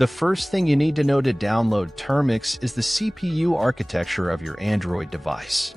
The first thing you need to know to download Termux is the CPU architecture of your Android device.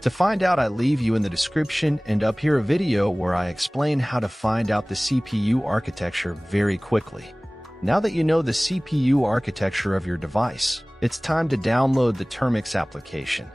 To find out, I leave you in the description and up here a video where I explain how to find out the CPU architecture very quickly. Now that you know the CPU architecture of your device, it's time to download the Termux application.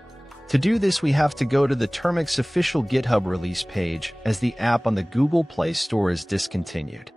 To do this, we have to go to the Termux official GitHub release page as the app on the Google Play Store is discontinued.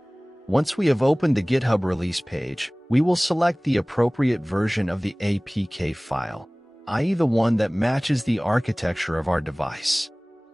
Once we have opened the GitHub release page, we will select the appropriate version of the APK file, i.e. the one that matches the architecture of our device.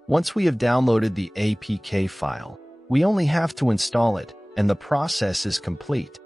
Once we have downloaded the APK file, we only have to install it, and the process is complete.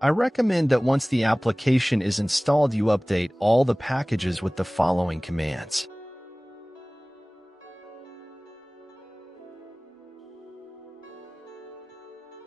I recommend that once the application is installed you update all the packages with the following commands.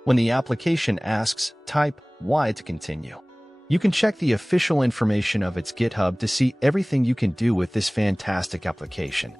When the application asks, type Y to continue. You can check the official information of its GitHub to see everything you can do with this fantastic application.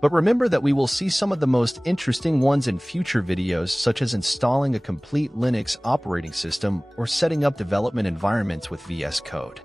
But remember that we will see some of the most interesting ones in future videos such as installing a complete Linux operating system or setting up development environments with VS Code.